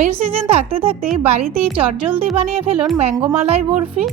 আমের সিজন থাকতে থাকতেই বাড়িতেই চটজলদি বানিয়ে ফেলুন ম্যাঙ্গো মালাই বরফি।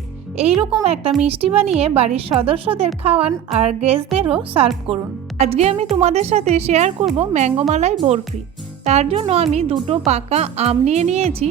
এইরকম একটা মিষ্টি বানিয়ে বাড়ির সদস্যদের খাওয়ান আর গেস্টদেরও সার্ভ করুন। আজকে আমি তোমাদের সাথে শেয়ার করব ম্যাঙ্গো মালাই বরফি। তার জন্য আমি দুটো পাকা আম নিয়ে নিয়েছি।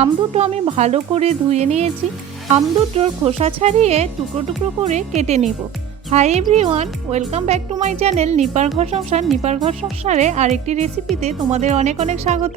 আম দুটো আমি ভালো করে ধুয়ে নিয়েছি। আম দুটোর খোসা ছাড়িয়ে টুকরো টুকরো করে কেটে নেব। Hi everyone welcome back to my channel নিপার ঘর সংসার নিপার ঘর সংসারে আরেকটি রেসিপিতে তোমাদের অনেক অনেক স্বাগত।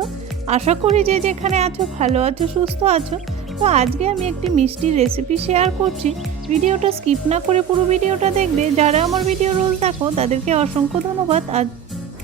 আশা করি যে যেখানে আছো, ভালো আছো, সুস্থ আছো। তো আজকে আমি একটি মিষ্টির রেসিপি শেয়ার করছি। ভিডিওটা স্কিপ না করে পুরো ভিডিওটা দেখবে। যারা আমার ভিডিও রোজ দেখো, তাদেরকে অসংখ্য ধন্যবাদ। আর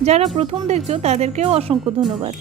যারা প্রথম দেখছ, তাদেরকেও অসংখ্য ধন্যবাদ।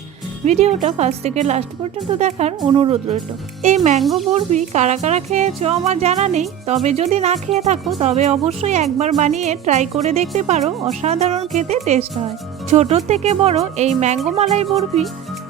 ভিডিওটা ফার্স্ট থেকে লাস্ট পর্যন্ত দেখার অনুরোধ রইল। এই ম্যাঙ্গো বরফি কারা কারা খেয়েছো আমার জানা নেই, তবে যদি না খেয়ে থাকো, তবে অবশ্যই একবার বানিয়ে ট্রাই করে দেখতে পারো, অসাধারণ খেতে টেস্ট হয়। ছোট থেকে বড় এই ম্যাঙ্গো মালাই বরফি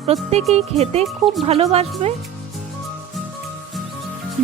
প্রত্যেকেই খেতে খুব ভালোবাসবে।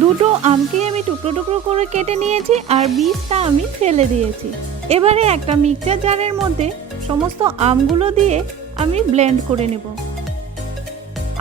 দুটো আমকে আমি টুকরো টুকরো করে কেটে নিয়েছি আর বীজটা আমি ফেলে দিয়েছি। এবারে একটা মিক্সচার জারের মধ্যে সমস্ত আমগুলো দিয়ে আমি ব্লেন্ড করে নেব।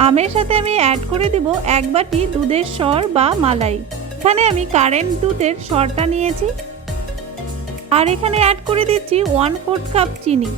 আমের সাথে আমি অ্যাড করে দেব এক বাটি দুধের সর বা মালাই। এখানে আমি কারেন্ট দুধের সরটা নিয়েছি। আর এখানে অ্যাড করে দিচ্ছি ওয়ান ফোর্থ কাপ চিনি।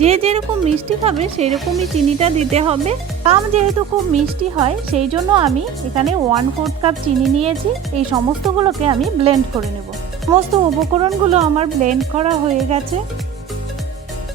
যে যেরকম মিষ্টি খাবে সেই রকমই চিনিটা দিতে হবে। আম যেহেতু খুব মিষ্টি হয়, সেই জন্য আমি এখানে ওয়ান ফোর্থ কাপ চিনি নিয়েছি। এই সমস্তগুলোকে আমি ব্লেন্ড করে নেব। সমস্ত উপকরণগুলো আমার ব্লেন্ড করা হয়ে গেছে।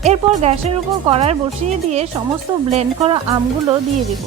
এরপর গ্যাসের উপর কড়াই বসিয়ে দিয়ে সমস্ত ব্লেন্ড করা আমগুলো দিয়ে দেব।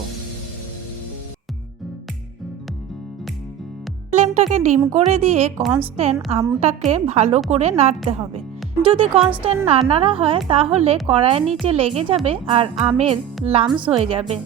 ফ্লেমটাকে ডিম করে দিয়ে কনস্ট্যান্ট আমটাকে ভালো করে নাড়তে হবে। যদি কনস্ট্যান্ট না নাড়া হয়, তাহলে কড়াইয়ের নিচে লেগে যাবে আর আমের লামস হয়ে যাবে।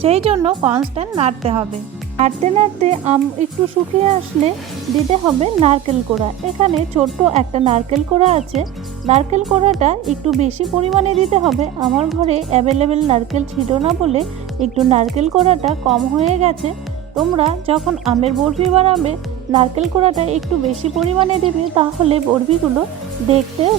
সেই জন্য কনস্ট্যান্ট নাড়তে হবে। নাড়তে নাড়তে আম একটু শুকিয়ে আসলে দিতে হবে নারকেল কোড়া। এখানে ছোট্ট একটা নারকেল কোড়া আছে। নারকেল কোড়াটা একটু বেশি পরিমাণে দিতে হবে। আমার ঘরে অ্যাভেলেবেল নারকেল ছিল না বলে একটু নারকেল কোড়াটা কম হয়ে গেছে। তোমরা যখন আমের বরফি বানাবে, নারকেল কোড়াটা একটু বেশি পরিমাণে দেবে, তাহলে বরফিগুলো দেখতেও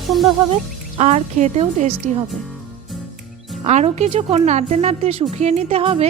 সুন্দর হবে আর খেতেও টেস্টি হবে। আরও কিছুক্ষণ নাড়তে নাড়তে শুকিয়ে নিতে হবে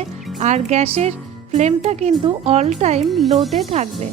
আর গ্যাসের ফ্লেমটা কিন্তু অল টাইম লোতে থাকবে।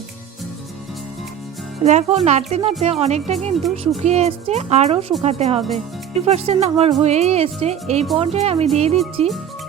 দেখো, নাড়তে নাড়তে অনেকটা কিন্তু শুকিয়ে এসছে, আরও শুকাতে হবে। ফিফটি পার্সেন্ট আমার হয়েই এসছে। এই পর্যায়ে আমি দিয়ে দিচ্ছি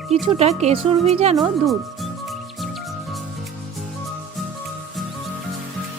কিছুটা কেশর ভিজানো দুধ।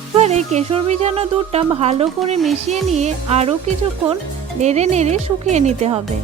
এবার এই কেশর ভিজানো দুধটা ভালো করে মিশিয়ে নিয়ে আরও কিছুক্ষণ নেড়ে নেড়ে শুকিয়ে নিতে হবে।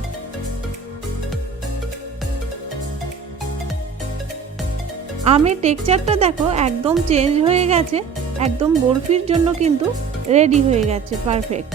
আমের টেক্সচারটা দেখো, একদম চেঞ্জ হয়ে গেছে, একদম বরফির জন্য কিন্তু রেডি হয়ে গেছে পারফেক্ট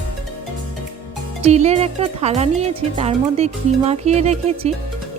স্টিলের একটা থালা নিয়েছি, তার মধ্যে ঘি মাখিয়ে রেখেছি,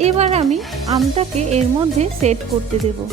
এবার আমি আমটাকে এর মধ্যে সেট করতে দেবো।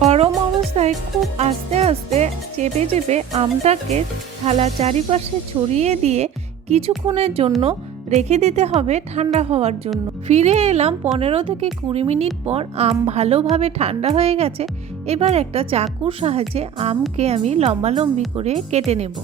গরম অবস্থায় খুব আস্তে আস্তে চেপে চেপে আমটাকে থালা চারিপাশে ছড়িয়ে দিয়ে কিছুক্ষণের জন্য রেখে দিতে হবে ঠান্ডা হওয়ার জন্য। ফিরে এলাম পনেরো থেকে কুড়ি মিনিট পর আম ভালোভাবে ঠান্ডা হয়ে গেছে। এবার একটা চাকুর সাহায্যে আমকে আমি লম্বালম্বি করে কেটে নেব।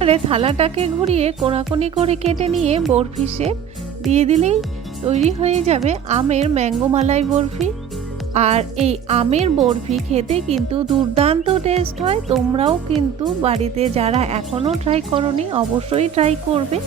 এবারে থালাটাকে ঘুরিয়ে কোনাকুনি করে কেটে নিয়ে বরফি শেপ দিয়ে দিলেই তৈরি হয়ে যাবে আমের ম্যাঙ্গো মালাই বরফি। আর এই আমের বরফি খেতে কিন্তু দুর্দান্ত টেস্ট হয়, তোমরাও কিন্তু বাড়িতে যারা এখনও ট্রাই করনি অবশ্যই ট্রাই করবে।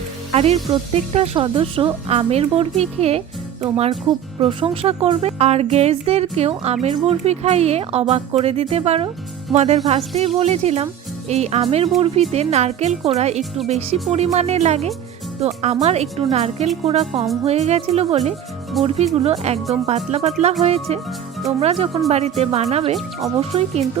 আর এর প্রত্যেকটা সদস্য আমের বরফি খেয়ে তোমার খুব প্রশংসা করবে। আর গেস্টদেরকেও আমের বরফি খাইয়ে অবাক করে দিতে পারো। তোমাদের ফার্স্টেই বলেছিলাম এই আমের বরফিতে নারকেল কোড়া একটু বেশি পরিমাণে লাগে। তো আমার একটু নারকেল কোড়া কম হয়ে গেছিল বলে বরফিগুলো একদম পাতলা পাতলা হয়েছে। তোমরা যখন বাড়িতে বানাবে, অবশ্যই কিন্তু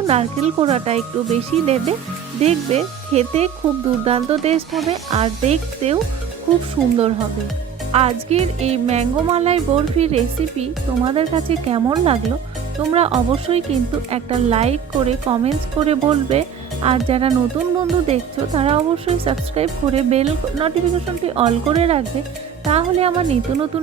নারকেল কোড়াটা একটু বেশি দেবে দেখবে খেতে খুব দুর্দান্ত টেস্ট হবে আর দেখতেও খুব সুন্দর হবে। আজকের এই ম্যাঙ্গো মালাই বরফির রেসিপি তোমাদের কাছে কেমন লাগল? তোমরা অবশ্যই কিন্তু একটা লাইক করে কমেন্টস করে বলবে। আর যারা নতুন বন্ধু দেখছ, তারা অবশ্যই সাবস্ক্রাইব করে বেল নোটিফিকেশনটি অল করে রাখবে। তাহলে আমার নিত্য নতুন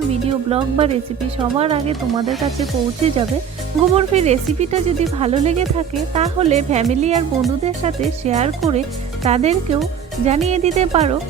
ভিডিও ব্লগ বা রেসিপি সবার আগে তোমাদের কাছে পৌঁছে যাবে। গোবর গোবরফির রেসিপিটা যদি ভালো লেগে থাকে, তাহলে ফ্যামিলি আর বন্ধুদের সাথে শেয়ার করে তাদেরকেও জানিয়ে দিতে পারো।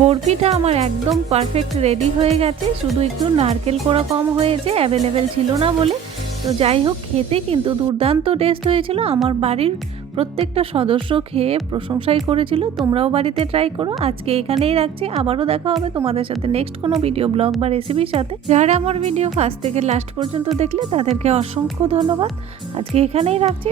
বরফিটা আমার একদম পারফেক্ট রেডি হয়ে গেছে। শুধু একটু নারকেল কোড়া কম হয়েছে অ্যাভেলেবেল ছিল না বলে। তো যাই হোক, খেতে কিন্তু দুর্দান্ত টেস্ট হয়েছিল। আমার বাড়ির প্রত্যেকটা সদস্য খেয়ে প্রশংসাই করেছিল। তোমরাও বাড়িতে ট্রাই করো। আজকে এখানেই রাখছি। আবারও দেখা হবে তোমাদের সাথে নেক্সট কোনো ভিডিও ব্লগ বা রেসিপির সাথে। যারা আমার ভিডিও ফার্স্ট থেকে লাস্ট পর্যন্ত দেখলে, তাদেরকে অসংখ্য ধন্যবাদ। আজকে এখানেই রাখছি।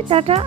টাটা!